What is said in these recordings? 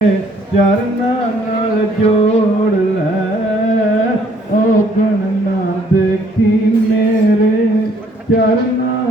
ਚਰਨਾਂ ਨਾਲ ਜੋੜ ਲੈ। ਉਹ ਨਾ ਦੇਖੀ ਮੇਰੇ ਚਰਨਾਂ।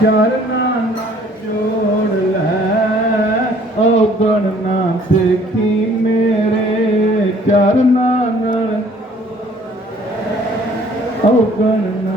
ਚਰਨਾਂ ਨਾਲ ਜੋੜ ਲੈ। ਉਹ ਨਾ ਦੇਖੀ ਮੇਰੇ ਚਰਨਾਂ ਨਾਲ। ਉਹ ਨਾ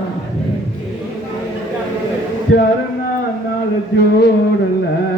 ਚਰਨਾਂ ਨਾਲ ਜੋੜ ਲੈ।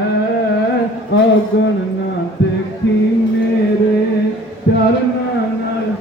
ਔਗਣ ਨਾ ਦੇਖੀ ਮੇਰੇ। ਚਰਨਾਂ ਨਾਲ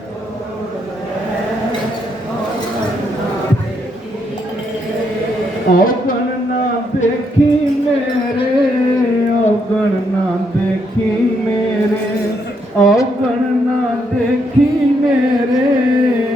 ਔਗਣ ਨਾ ਦੇਖੀ ਮੇਰੇ। ਔਗਣ ਨਾ ਦੇਖੀ ਮੇਰੇ। ਔਗਣ ਨਾ ਦੇਖੀ ਮੇਰੇ।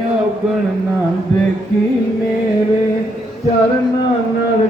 ਔਗਣ ਨਾ ਦੇਖੀ ਮੇਰੇ। ਚਰਨਾਂ ਨਾਲ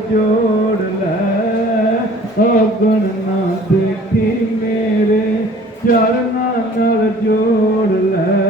ਜੋੜ ਲੈ। ਅਗਣ ਨਾ ਦੇਖੀ ਮੇਰੇ, ਚਰਨਾਂ ਨਾਲ ਜੋੜ ਲੈ।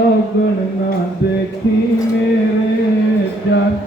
ਅਗਣ ਨਾ ਦੇਖੀ ਮੇਰੇ, ਚਰ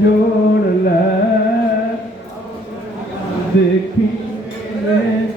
ਜੋੜ ਲੈ। ਦੇਖੀ ਮੇਰੇ।